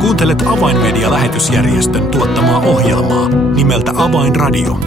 Kuuntelet Avainmedia-lähetysjärjestön tuottamaa ohjelmaa nimeltä Avainradio.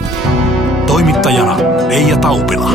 Toimittajana Leija Taupila.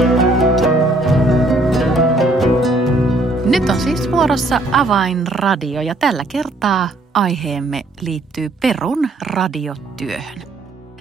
Nyt on siis vuorossa Avainradio ja tällä kertaa aiheemme liittyy Perun radiotyöhön.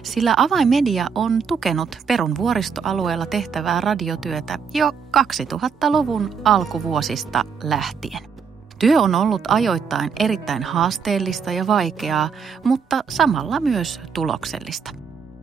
Sillä Avainmedia on tukenut Perun vuoristoalueella tehtävää radiotyötä jo 2000-luvun alkuvuosista lähtien. Työ on ollut ajoittain erittäin haasteellista ja vaikeaa, mutta samalla myös tuloksellista.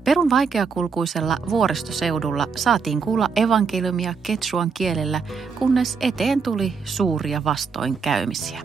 Perun vaikeakulkuisella vuoristoseudulla saatiin kuulla evankeliumia Ketsuan kielellä, kunnes eteen tuli suuria vastoinkäymisiä.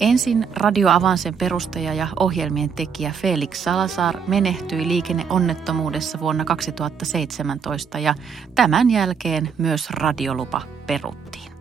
Ensin Radio Avansen perustaja ja ohjelmien tekijä Felix Salazar menehtyi liikenneonnettomuudessa vuonna 2017 ja tämän jälkeen myös radiolupa peruttiin.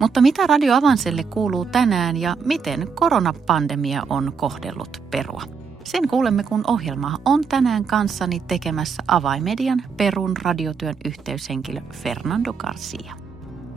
Mutta mitä Radio Avanselle kuuluu tänään ja miten koronapandemia on kohdellut perua? Sen kuulemme, kun ohjelma on tänään kanssani tekemässä avaimedian Perun radiotyön yhteyshenkilö Fernando Garcia.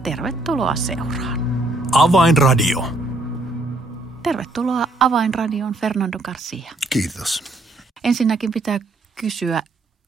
Tervetuloa seuraan. Avainradio. Tervetuloa Avainradioon Fernando Garcia. Kiitos. Ensinnäkin pitää kysyä,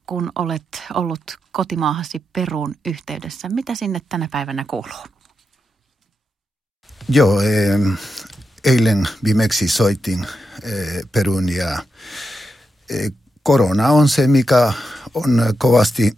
kun olet ollut kotimaahasi Peruun yhteydessä, mitä sinne tänä päivänä kuuluu? Joo, eilen viimeksi soitin eh, Perun ja eh, korona on se, mikä on kovasti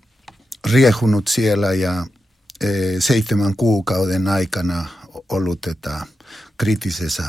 riehunut siellä ja eh, seitsemän kuukauden aikana ollut tätä kriittisessä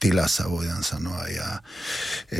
tilassa voidaan sanoa ja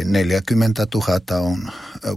40 000 on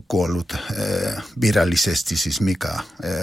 kuollut virallisesti, siis mikä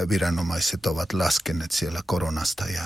viranomaiset ovat laskeneet siellä koronasta ja,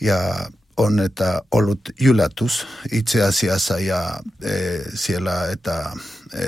ja on että ollut yllätys itse asiassa ja e, siellä, että e,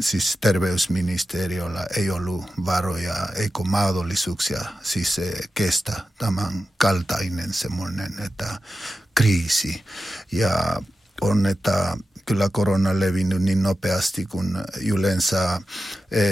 siis terveysministeriöllä ei ollut varoja eikä mahdollisuuksia siis e, kestä tämän kaltainen semmoinen että kriisi. Ja on, että kyllä korona levinnyt niin nopeasti, kun yleensä e,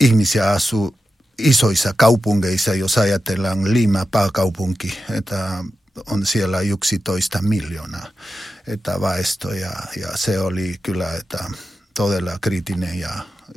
ihmisiä asuu isoissa kaupungeissa, jos ajatellaan Lima pääkaupunki, että on siellä 11 miljoonaa että väestö ja, ja se oli kyllä että todella kriittinen ja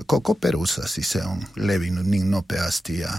koko perussa siis se on levinnyt niin nopeasti ja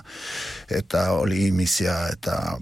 että oli ihmisiä, että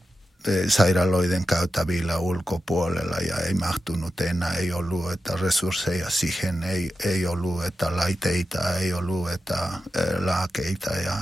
sairaaloiden käytävillä ulkopuolella ja ei mahtunut enää, ei ollut että resursseja siihen, ei, ei ollut että laiteita, ei ollut että e, lääkeitä ja,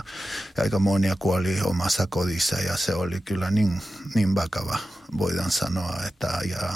ja aika monia kuoli omassa kodissa ja se oli kyllä niin, niin vakava voidaan sanoa, että ja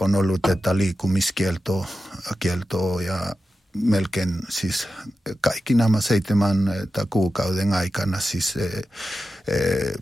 on ollut että liikumiskielto kielto ja melkein siis kaikki nämä seitsemän kuukauden aikana siis e, e,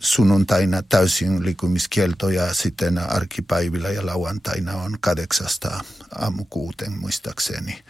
sunnuntaina täysin liikumiskielto ja sitten arkipäivillä ja lauantaina on kahdeksasta aamukuuteen muistaakseni.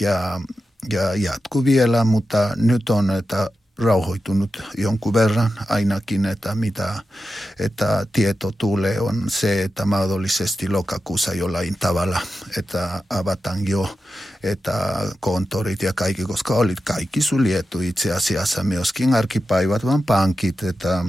Ja, ja jatku vielä, mutta nyt on, että rauhoitunut jonkun verran ainakin, että mitä että tieto tulee on se, että mahdollisesti lokakuussa jollain tavalla, että avataan jo että konttorit ja kaikki, koska olit kaikki suljettu itse asiassa myöskin arkipäivät, vaan pankit, että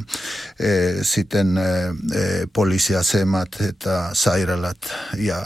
e, sitten e, e poliisiasemat, että sairaalat ja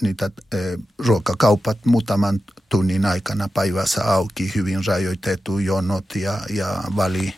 niitä e, ruokakaupat muutaman tunnin aikana päivässä auki, hyvin rajoitettu jonot ja, ja vali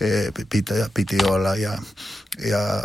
e, piti, piti olla ja, ja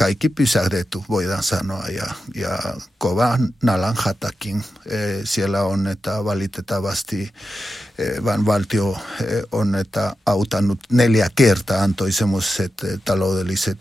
kaikki pysähdetty, voidaan sanoa, ja, ja kova nalanhatakin siellä on, että valitettavasti vaan valtio on, että autannut neljä kertaa, antoi semmoiset taloudelliset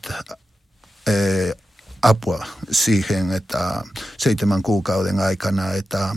apua siihen, että seitsemän kuukauden aikana, että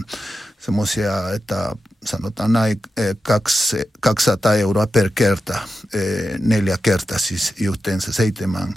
semmoisia, että sanotaan näin 200 euroa per kerta, neljä kertaa siis yhteensä seitsemän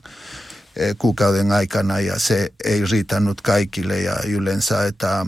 kuukauden aikana ja se ei riittänyt kaikille ja yleensä, että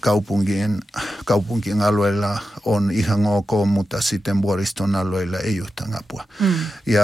kaupungin, kaupungin alueella on ihan ok, mutta sitten vuoriston alueella ei yhtään apua. Mm. Ja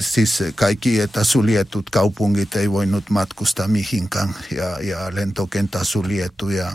siis kaikki, että suljetut kaupungit ei voinut matkustaa mihinkään ja, ja lentokenttä suljettu ja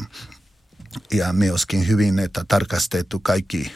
ja myöskin hyvin, että tarkastettu kaikki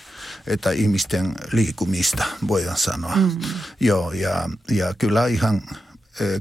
että ihmisten liikumista, voidaan sanoa. Mm. Joo, ja, ja kyllä ihan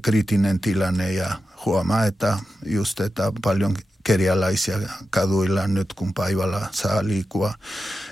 kriittinen tilanne ja huomaa, että just, että paljon kerjalaisia kaduilla nyt, kun päivällä saa liikua.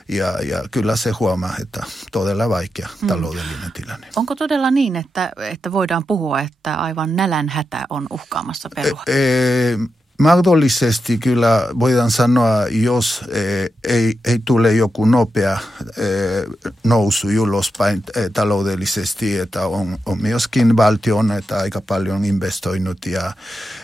Ja, ja kyllä se huomaa, että todella vaikea mm. taloudellinen tilanne. Onko todella niin, että, että voidaan puhua, että aivan nälänhätä on uhkaamassa perua? E, e, mahdollisesti kyllä voidaan sanoa, jos eh, ei, ei tule joku nopea eh, nousu ylöspäin eh, taloudellisesti, että on, on myöskin valtion, että aika paljon investoinut ja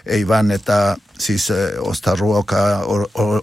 ei vaan, että siis ostaa ruokaa,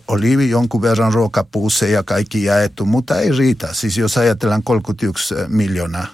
olivi jonkun verran ruokapuusse ja kaikki jaettu, mutta ei riitä. Siis jos ajatellaan 31 miljoonaa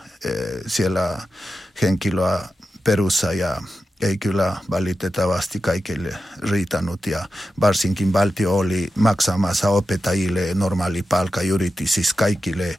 siellä henkilöä perussa ja ei kyllä valitettavasti kaikille riitanut ja varsinkin valtio oli maksamassa opettajille normaali palkka, yritti siis kaikille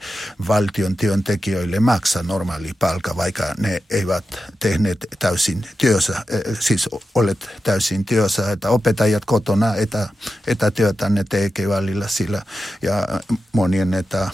valtion työntekijöille maksaa normaali palkka, vaikka ne eivät tehneet täysin työssä, eh, siis olet täysin työssä, että opettajat kotona etä, etätyötä ne tekee välillä sillä ja monien että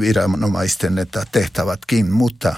viranomaisten että tehtävätkin, mutta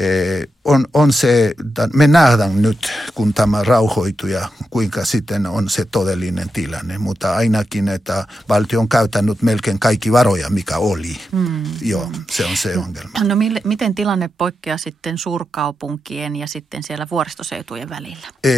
eh, on, on se, me nähdään nyt, kun tämä rauhoituu ja kuinka sitten on se todellinen tilanne. Mutta ainakin, että valtio on käyttänyt melkein kaikki varoja, mikä oli. Mm. Joo, se on se ongelma. No mille, miten tilanne poikkeaa sitten suurkaupunkien ja sitten siellä vuoristoseutujen välillä? E,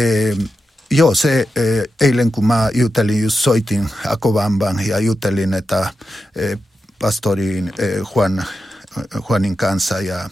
Joo, se eilen kun mä jutelin, just soitin Akovamban ja jutelin, että pastoriin Juan Juanin kanssa ja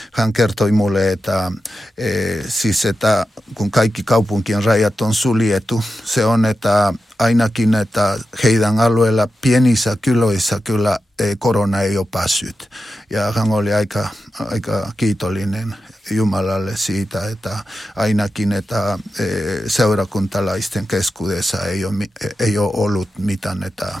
hän kertoi mulle, että e, siis että kun kaikki kaupunkien rajat on suljettu, se on, että ainakin, että heidän alueella pienissä kyloissa kyllä e, korona ei ole päässyt. Ja hän oli aika, aika kiitollinen Jumalalle siitä, että ainakin, että e, seurakuntalaisten keskuudessa ei ole, ei ole ollut mitään että,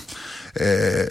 e,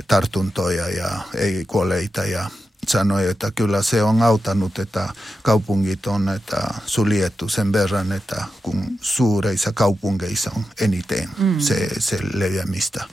tartuntoja ja ei kuoleita ja sanoi, että kyllä se on auttanut, että kaupungit on että suljettu sen verran, että kun suureissa kaupungeissa on eniten mm. se, se leviämistä.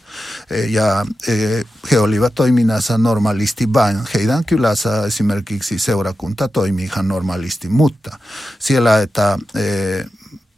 Ja e, he olivat toiminnassa normaalisti vain. Heidän kylässä esimerkiksi seurakunta toimii ihan normaalisti, mutta siellä, että e,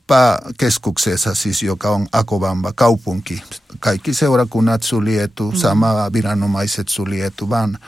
pääkeskuksessa siis, joka on Akovamba kaupunki. Kaikki seurakunnat suljettu, mm. sama viranomaiset suljettu, vaan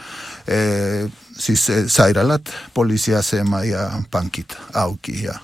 e, siis eh, sairaalat, poliisiasema ja pankit auki ja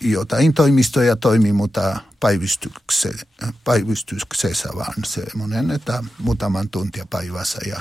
jotain toimistoja toimii, mutta päivystyksessä vaan semmoinen, että muutaman tuntia päivässä ja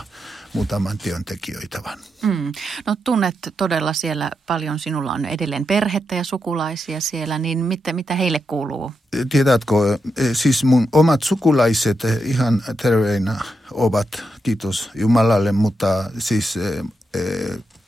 muutaman työntekijöitä vaan. Mm. No tunnet todella siellä paljon, sinulla on edelleen perhettä ja sukulaisia siellä, niin mitä, mitä heille kuuluu? Tiedätkö, eh, siis mun omat sukulaiset eh, ihan terveinä ovat, kiitos Jumalalle, mutta siis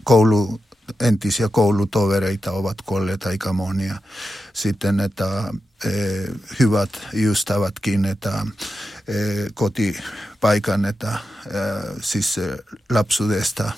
koulu, entisiä koulutovereita ovat kuolleet aika monia. Sitten, että hyvät ystävätkin, että kotipaikan, että siis lapsuudesta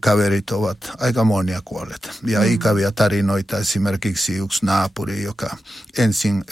kaverit ovat aika monia kuolleet. Ja mm. ikäviä tarinoita esimerkiksi yksi naapuri, joka ensin,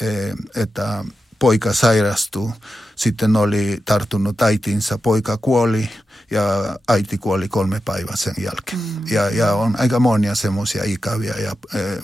että poika sairastui, sitten oli tarttunut äitinsä, poika kuoli – ja äiti kuoli kolme päivää sen jälkeen. Mm. Ja, ja on aika monia semmoisia ikäviä, ja, e, e,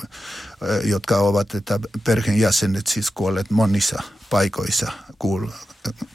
jotka ovat, että perheenjäsenet siis kuolleet monissa paikoissa. Kuul,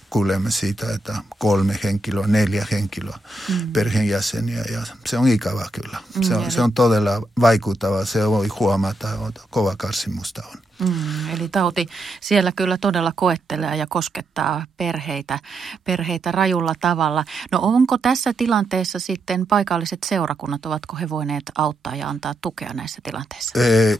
kuulemme siitä, että kolme henkilöä, neljä henkilöä mm. perheenjäseniä ja se on ikävä kyllä. Se on, mm, se on todella vaikuttava, se voi huomata, että kova karsimusta on. Mm, eli tauti siellä kyllä todella koettelee ja koskettaa perheitä, perheitä rajulla tavalla. No onko tässä tilanteessa sitten paikalliset seurakunnat, ovatko he voineet auttaa ja antaa tukea näissä tilanteissa? Eh,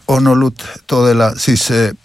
on ollut todella, siis eh,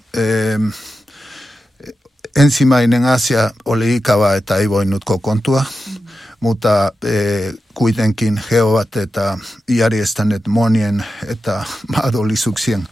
ensimmäinen asia oli ikävä, että ei voinut kokoontua. Mm. Mutta eh, kuitenkin he ovat että järjestäneet monien että mahdollisuuksien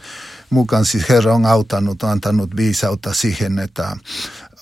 mukaan siis Herra on auttanut, antanut viisautta siihen, että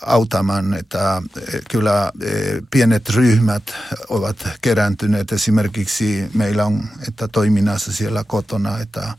autamaan, että eh, kyllä eh, pienet ryhmät ovat kerääntyneet. Esimerkiksi meillä on että toiminnassa siellä kotona, että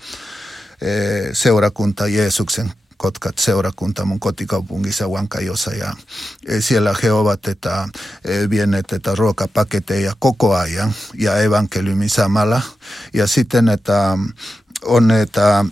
eh, seurakunta Jeesuksen Kotkat seurakunta mun kotikaupungissa Huancayossa ja siellä he ovat että, vienneet että ruokapaketeja koko ajan ja evankeliumin samalla. Ja sitten, että on, että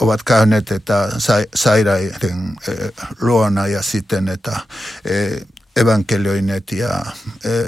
ovat käyneet että sairaiden luona ja sitten, että evankelioineet ja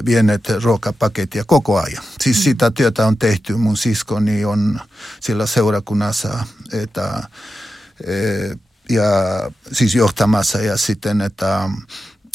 vieneet ruokapakettia koko ajan. Siis mm. sitä työtä on tehty. Mun siskoni on sillä seurakunnassa, että, ja siis johtamassa ja sitten, että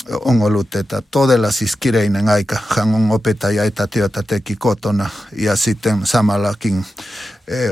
on ollut että todella siis kireinen aika. Hän on opettaja etätyötä teki kotona ja sitten samallakin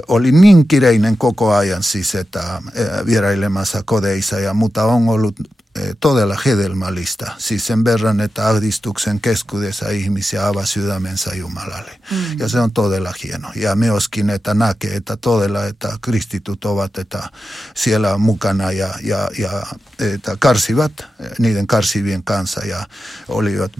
oli niin kireinen koko ajan siis, että vierailemassa kodeissa ja mutta on ollut Eh, todella hedelmällistä. Siis sen verran, että ahdistuksen keskuudessa ihmisiä avaa sydämensä Jumalalle. Mm. Ja se on todella hieno. Ja myöskin, että näkee, että todella, että kristityt ovat että siellä mukana ja, ja, ja että karsivät niiden karsivien kanssa ja olivat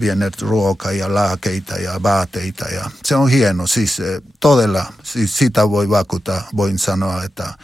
vieneet ruokaa ja laakeita ja vaateita. Ja se on hieno. Siis eh, todella, siis sitä voi vakuuttaa, voin sanoa, että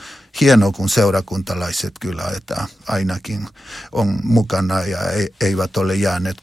hieno, kun seurakuntalaiset kyllä, että ainakin on mukana ja eivät ole jääneet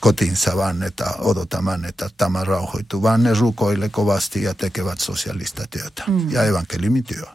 kotinsa, vaan että odotamaan, että tämä rauhoituu, vaan ne rukoille kovasti ja tekevät sosiaalista työtä mm. ja evankeliumityö.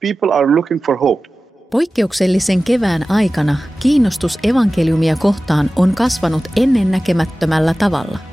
People are looking for hope. Poikkeuksellisen kevään aikana kiinnostus evankeliumia kohtaan on kasvanut ennennäkemättömällä tavalla.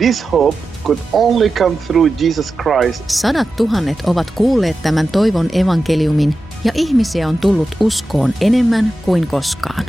This hope could only come through Jesus Christ. Sadat tuhannet ovat kuulleet tämän toivon evankeliumin ja ihmisiä on tullut uskoon enemmän kuin koskaan.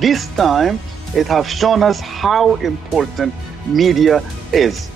This time it has shown us how important media is.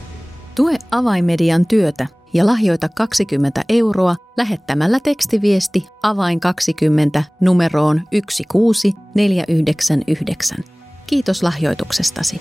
Tue avaimedian työtä ja lahjoita 20 euroa lähettämällä tekstiviesti avain 20 numeroon 16499. Kiitos lahjoituksestasi.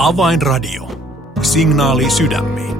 Avainradio. Signaali sydämiin.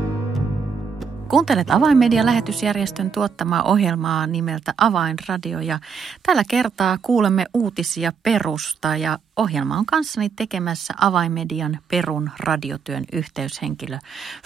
Kuuntelet Avainmedian lähetysjärjestön tuottamaa ohjelmaa nimeltä Avainradio ja tällä kertaa kuulemme uutisia Perusta ja ohjelma on kanssani tekemässä Avainmedian Perun radiotyön yhteyshenkilö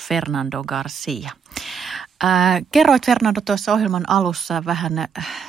Fernando Garcia. Äh, kerroit Fernando tuossa ohjelman alussa vähän äh,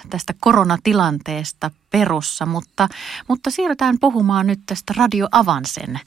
tästä koronatilanteesta perussa, mutta, mutta siirrytään puhumaan nyt tästä Radio Avansen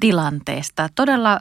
tilanteesta. Todella äh,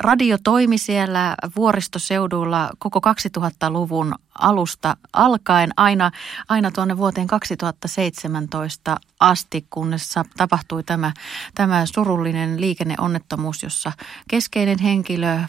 radio toimi siellä vuoristoseudulla koko 2000-luvun alusta alkaen aina, aina tuonne vuoteen 2017 asti, kunnes tapahtui tämä, tämä surullinen liikenneonnettomuus, jossa keskeinen henkilö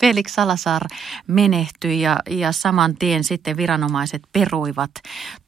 Felix Salazar menehtyi ja, ja saman tien sitten viranomaiset peruivat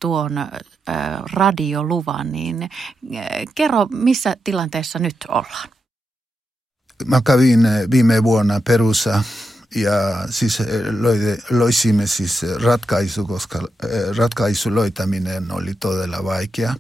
tuon ö, radioluvan. Niin kerro, missä tilanteessa nyt ollaan? Mä kävin viime vuonna Perussa ja siis loisimme siis ratkaisu, koska ratkaisu löytäminen oli todella vaikea.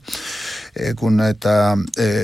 Kun että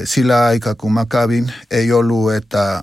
sillä aikaa, kun mä kävin, ei ollut että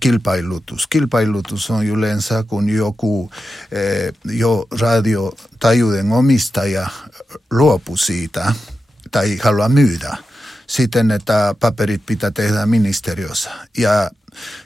kilpailutus. Kilpailutus on yleensä, kun joku jo radiotajuuden omistaja luopu siitä tai haluaa myydä siten, että paperit pitää tehdä ministeriössä. Ja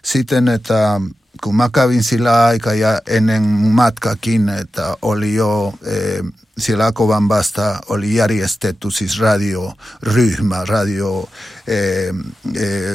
siten, että kun mä kävin sillä aika ja ennen matkakin, että oli jo e, siellä Akovan vasta oli järjestetty siis radioryhmä, radio e, e,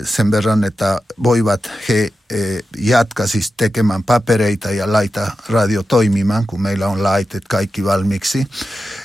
sen verran, että voivat he e, jatkaa siis tekemään papereita ja laita radio toimimaan, kun meillä on laitet kaikki valmiiksi.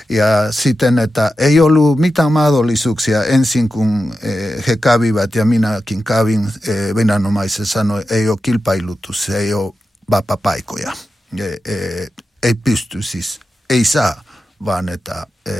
Ja sitten, että ei ollut mitään mahdollisuuksia ensin, kun e, he kävivät ja minäkin kävin, e, viranomaiset sanoi, ei ole kilpailutus, ei ole vapaa-paikoja. E, e, ei pysty siis, ei saa vaan että e,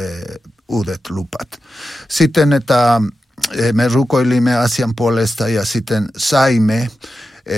uudet lupat. Sitten, että e, me rukoilimme asian puolesta ja sitten saimme e,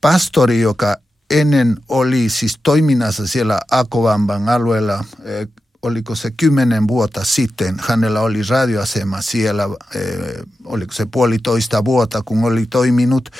pastori, joka ennen oli siis toiminnassa siellä Akovamban alueella e, oliko se kymmenen vuotta sitten, hänellä oli radioasema siellä, eh, oliko se puolitoista vuotta, kun oli toiminut.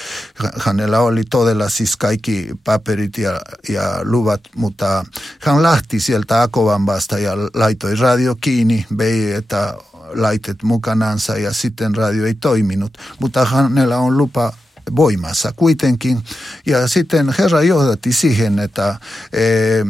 Hänellä oli todella siis kaikki paperit ja, ja luvat, mutta hän lähti sieltä Akovanbasta ja laitoi radio kiinni, vei että laitet mukanansa ja sitten radio ei toiminut. Mutta hänellä on lupa voimassa kuitenkin. Ja sitten Herra johdatti siihen, että e, e,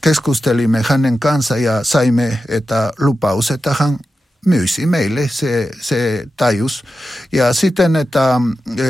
keskustelimme hänen kanssa ja saimme että lupaus, että hän myysi meille se, se tajus. Ja sitten, että e,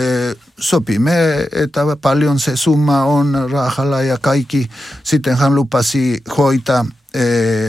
sopimme, että paljon se summa on rahalla ja kaikki. Sitten hän lupasi hoitaa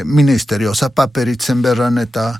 ministeriössä paperit sen verran, että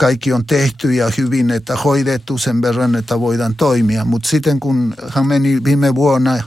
kaikki on tehty ja hyvin, että hoidettu sen verran, että voidaan toimia. Mutta sitten kun hän meni viime vuonna,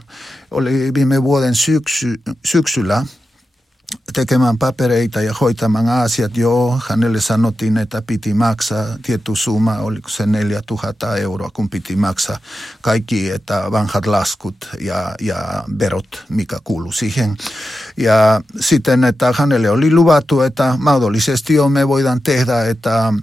oli viime vuoden syksy, syksyllä, tekemään papereita ja hoitamaan asiat. Joo, hänelle sanottiin, että piti maksaa tietty summa, oliko se 4000 euroa, kun piti maksaa kaikki että vanhat laskut ja, ja verot, mikä kuuluu siihen. Ja sitten, että hänelle oli luvattu, että mahdollisesti jo me voidaan tehdä, että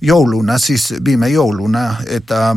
jouluna, siis viime jouluna, että äh,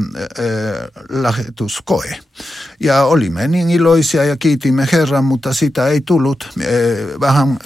lähetyskoe. Ja olimme niin iloisia ja kiitimme Herran, mutta sitä ei tullut. Äh, vähän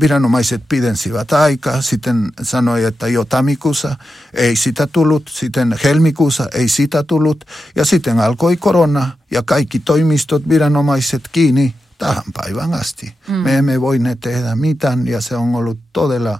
viranomaiset pidensivät aikaa, sitten sanoi, että jo tammikuussa ei sitä tullut, sitten helmikuussa ei sitä tullut ja sitten alkoi korona ja kaikki toimistot, viranomaiset kiinni tähän päivään asti. Mm. Me emme voineet tehdä mitään ja se on ollut todella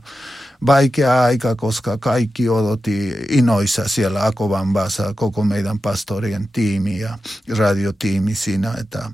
vaikea aika, koska kaikki odotti inoissa siellä Akovanbassa, koko meidän pastorien tiimi ja radiotiimi siinä, että,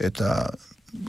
että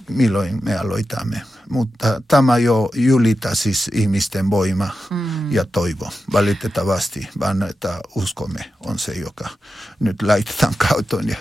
milloin me aloitamme. Mutta tämä jo julita siis ihmisten voima mm. ja toivo valitettavasti, vaan että uskomme on se, joka nyt laitetaan kautoon ja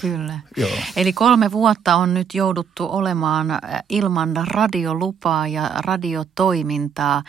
Kyllä. Joo. Eli kolme vuotta on nyt jouduttu olemaan äh, ilman radiolupaa ja radiotoimintaa.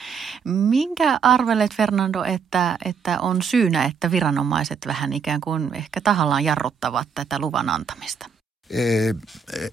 Minkä arvelet Fernando, että, että on syynä, että viranomaiset vähän ikään kuin ehkä tahallaan jarruttavat tätä luvan antamista? Eh,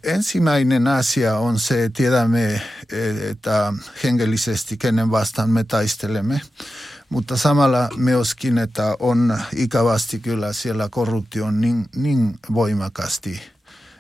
ensimmäinen asia on se, tiedämme, että hengellisesti kenen vastaan me taistelemme, mutta samalla myöskin, että on ikävästi kyllä siellä korruptio niin, niin voimakasti,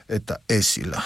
että esillä.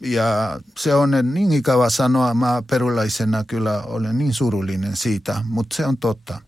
Ja se on niin ikävä sanoa, mä perulaisena kyllä olen niin surullinen siitä, mutta se on totta.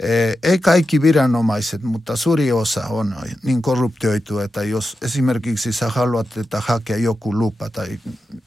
Eh, ei kaikki viranomaiset, mutta suuri osa on niin korruptioitu, että jos esimerkiksi sä haluat, että hakea joku lupa tai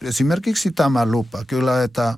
esimerkiksi tämä lupa, kyllä, että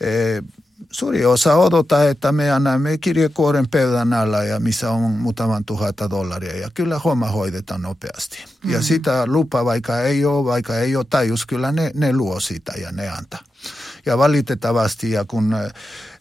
eh, suuri osa odottaa, että me annamme kirjekuoren pöydän alla ja missä on muutaman tuhatta dollaria ja kyllä homma hoidetaan nopeasti. Mm. Ja sitä lupa, vaikka ei ole, vaikka ei ole tajus, kyllä ne, ne luo sitä ja ne antaa. Ja valitettavasti, ja kun äh,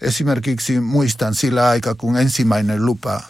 esimerkiksi muistan sillä aika, kun ensimmäinen lupa äh,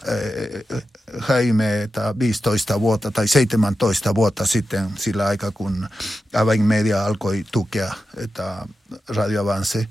äh, haimme, että 15 vuotta tai 17 vuotta sitten sillä aika, kun avainmedia alkoi tukea että Radio Avance,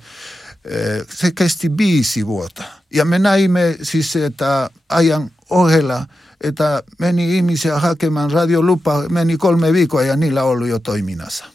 se kesti viisi vuotta. Ja me näimme siis, että ajan ohella, että meni ihmisiä hakemaan radiolupa, meni kolme viikkoa ja niillä ollut jo toiminnassa.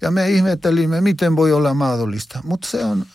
Ja me ihmettelimme, miten voi olla mahdollista, mutta se on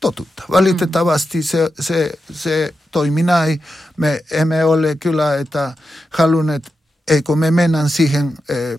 totuutta. Valitettavasti se, se, se toimi näin. Me emme ole kyllä, että halunneet, eikö me mennä siihen e, e,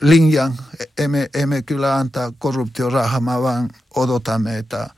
linjan, emme, emme kyllä antaa korruptiorahamaa, vaan odotamme, että,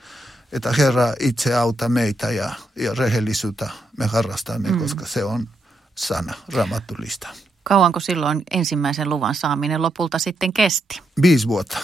että Herra itse auta meitä ja, ja rehellisyyttä me harrastamme, mm. koska se on sana raamattulista. Kauanko silloin ensimmäisen luvan saaminen lopulta sitten kesti? Viisi vuotta.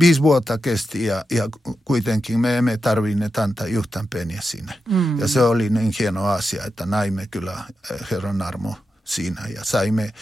Viisi vuotta kesti ja, ja kuitenkin me emme tarvinneet antaa yhtään peniä sinne. Mm. Ja se oli niin hieno asia, että näimme kyllä eh, Herran armo siinä ja saimme.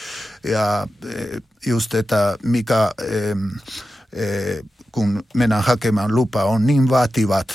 Ja eh, just, että mikä... Eh, kun mennään hakemaan lupa, on niin vaativat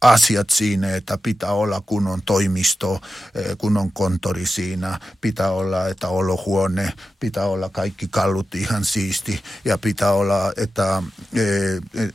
asiat siinä, että pitää olla kunnon toimisto, eh, kunnon kontori siinä, pitää olla, että olohuone, pitää olla kaikki kallut ihan siisti ja pitää olla, että e,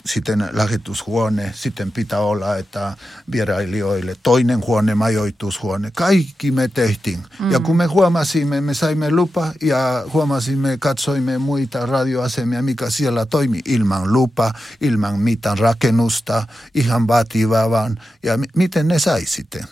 sitten lähetyshuone, sitten pitää olla, että vierailijoille toinen huone, majoitushuone, kaikki me tehtiin. Mm. Ja kun me huomasimme, me saimme lupa ja huomasimme, katsoimme muita radioasemia, mikä siellä toimi ilman lupa, ilman mitään rakennusta, ihan vaativaa vaan. Ja m- miten ne sai sitten?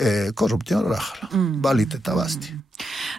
E, korruption rahalla, mm. valitettavasti. Mm.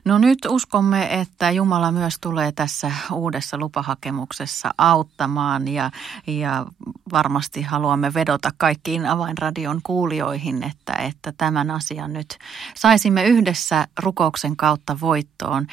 No nyt uskomme, että Jumala myös tulee tässä uudessa lupahakemuksessa auttamaan ja, ja varmasti haluamme vedota kaikkiin avainradion kuulijoihin, että, että tämän asian nyt saisimme yhdessä rukouksen kautta voittoon.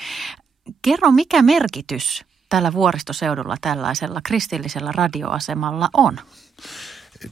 Kerro, mikä merkitys tällä vuoristoseudulla tällaisella kristillisellä radioasemalla on?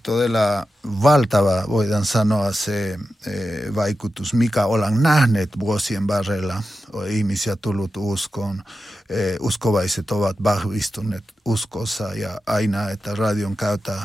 todella valtava, voidaan sanoa, se eh, vaikutus, mikä ollaan nähneet vuosien varrella. Ihmisiä tullut uskoon, eh, uskovaiset ovat vahvistuneet uskossa ja aina, että radion käytä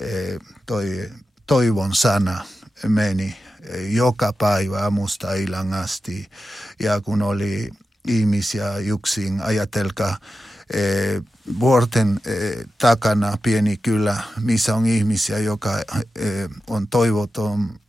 eh, toi toivon sana meni joka päivä aamusta illan asti. Ja kun oli ihmisiä yksin, ajatelkaa, vuorten eh, takana pieni kylä, missä on ihmisiä, joka eh, on toivoton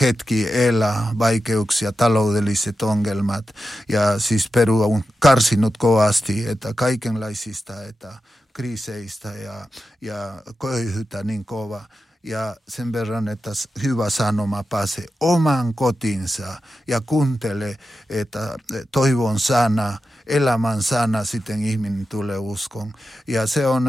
hetki elää, vaikeuksia, taloudelliset ongelmat. Ja siis Peru on karsinut kovasti, että kaikenlaisista että kriiseistä ja, ja köyhyyttä niin kova ja sen verran, että hyvä sanoma pääsee oman kotinsa ja kuuntele, että toivon sana, elämän sana, sitten ihminen tulee uskon. Ja se on,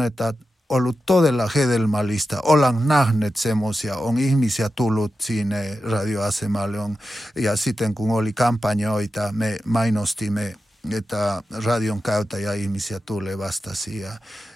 että ollut todella hedelmällistä. Ollaan nähneet semmoisia, on ihmisiä tullut sinne radioasemalle. On, ja sitten kun oli kampanjoita, me mainostimme että radion käyttäjä ihmisiä tulee vastasi ja,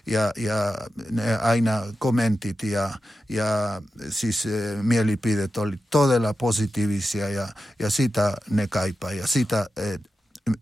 ja, ja ne aina kommentit ja, ja siis eh, mielipidet oli todella positiivisia ja, ja sitä ne kaipaa ja sitä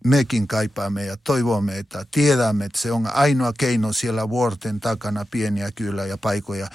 mekin kaipaamme ja toivomme, että tiedämme, että se on ainoa keino siellä vuorten takana pieniä kyllä ja paikoja.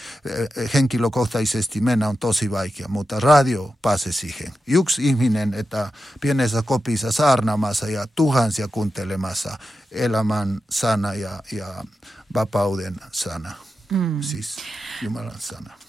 Henkilökohtaisesti mennä on tosi vaikea, mutta radio pääsee siihen. Yksi ihminen, että pienessä kopissa saarnamassa ja tuhansia kuuntelemassa elämän sana ja, ja vapauden sana, mm. siis Jumalan sana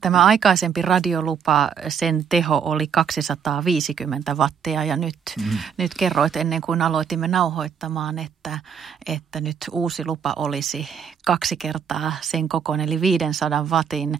tämä aikaisempi radiolupa, sen teho oli 250 wattia ja nyt, mm. nyt kerroit ennen kuin aloitimme nauhoittamaan, että, että nyt uusi lupa olisi kaksi kertaa sen kokoinen, eli 500 watin,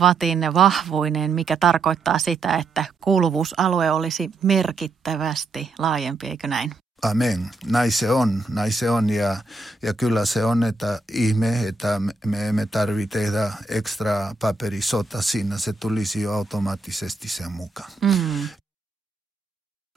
watin vahvuinen, mikä tarkoittaa sitä, että kuuluvuusalue olisi merkittävästi laajempi, eikö näin? Amen. Näin se on, näin se on ja, ja kyllä se on, että ihme, että me emme tarvitse tehdä ekstra paperisota siinä, se tulisi jo automaattisesti sen mukaan. Mm.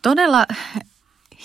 Todella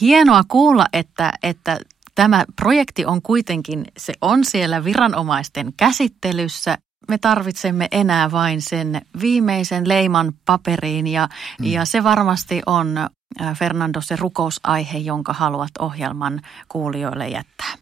hienoa kuulla, että, että tämä projekti on kuitenkin, se on siellä viranomaisten käsittelyssä me tarvitsemme enää vain sen viimeisen leiman paperiin ja, mm. ja se varmasti on Fernando se rukousaihe, jonka haluat ohjelman kuulijoille jättää.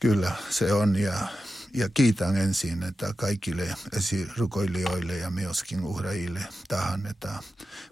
Kyllä, se on. Ja, ja kiitän ensin että kaikille esirukoilijoille ja myöskin uhrajille tähän että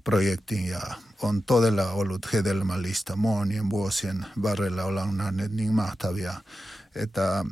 projektiin ja on todella ollut hedelmällistä monien vuosien varrella. Ollaan nähneet niin mahtavia että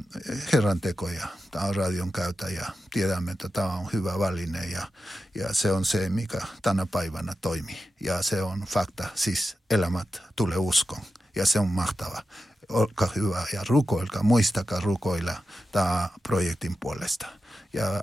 Herran tekoja, tämä on radion käytä ja tiedämme, että tämä on hyvä väline ja, ja se on se, mikä tänä päivänä toimii. Ja se on fakta, siis elämät tulee uskon ja se on mahtava. Olkaa hyvä ja rukoilkaa, muistakaa rukoilla tämä projektin puolesta. Ja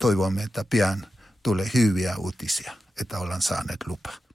toivomme, että pian tulee hyviä uutisia, että ollaan saaneet lupa.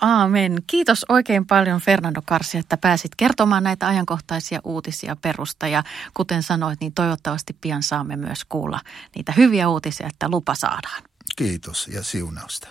Aamen. Kiitos oikein paljon Fernando Karsi, että pääsit kertomaan näitä ajankohtaisia uutisia perusta. Ja kuten sanoit, niin toivottavasti pian saamme myös kuulla niitä hyviä uutisia, että lupa saadaan. Kiitos ja siunausta.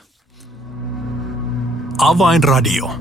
Avainradio.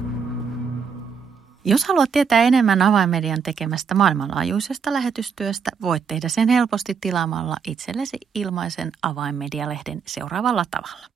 Jos haluat tietää enemmän Avainmedian tekemästä maailmanlaajuisesta lähetystyöstä, voit tehdä sen helposti tilaamalla itsellesi ilmaisen Avainmedialehden seuraavalla tavalla.